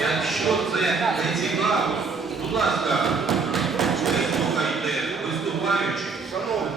Якщо це не цікаво, будь ласка, вислухайте виступаючих.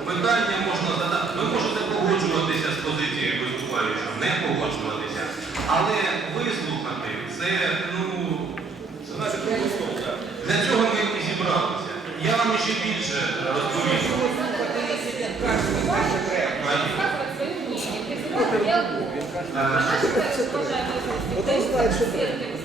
Питання можна задати. Ви можете погоджуватися з позицією виступаючого, не погоджуватися. Але вислухати це, ну, для цього ми і зібралися. Я вам ще більше розповім. Він каже,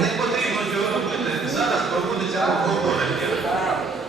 не потрібно цього робити. Зараз проводиться обговорення.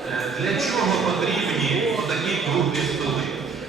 Е, Для чого потрібні такі круглі столи?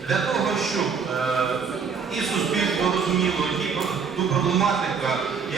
Для того, щоб е, і суспільство розуміло ту проблематику,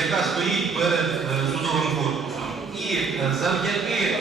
яка стоїть перед е, судовим корпусом. І е, завдяки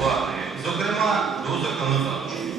влади, зокрема до законодавчої.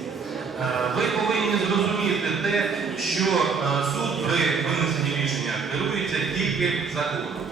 Е, Ви повинні зрозуміти те, що е, суд при винесенні рішення керується тільки законом.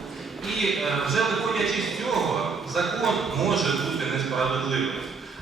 І е, вже виходячи з цього, закон може бути несправедливим,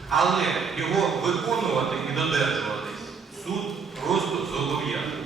але його виконувати і додержуватись суд просто зобов'язаний.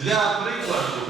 Для прикладу,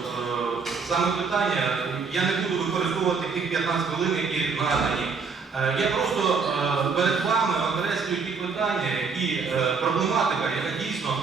саме питання, я не буду використовувати тих 15 хвилин, які надані. Е, Я просто е, перед вами окреслюю ті питання, які е, проблематика, яка дійсно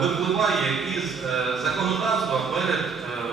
випливає із законодавства перед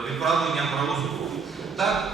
відправленням правосуду. Так,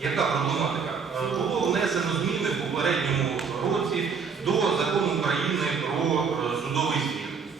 яка проблематика? Було внесено зміни в попередньому році до закону України про судовий.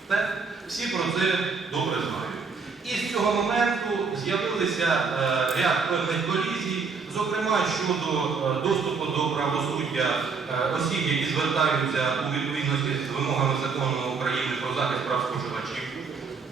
Так? Всі про це добре знають. І з цього моменту з'явилися ряд певних колізій, зокрема щодо доступу до правосуддя е, осіб, які звертаються у відповідності з вимогами закону України про захист прав споживачів.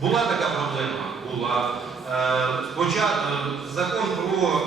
Була така проблема? Була. Е, Спочатку закон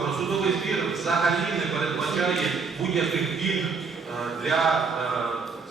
про судовий збір взагалі не передбачає будь-яких пільг е, для е,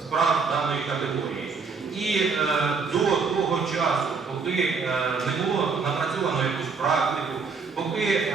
справ даної категорії. І е, до того часу, поки е, не було напрацьовано якусь практику, поки е,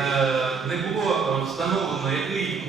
не було е, встановлено, який е,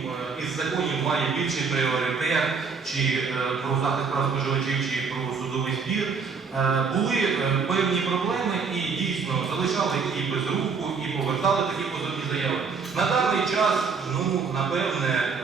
із законів має більший пріоритет, чи е, про захист прав споживачів, чи про судовий збір, е, були е, певні проблеми і дійсно залишали і без руху, і повертали такі позовні заяви. На даний час, ну, напевне,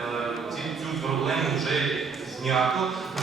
цю проблему вже знято.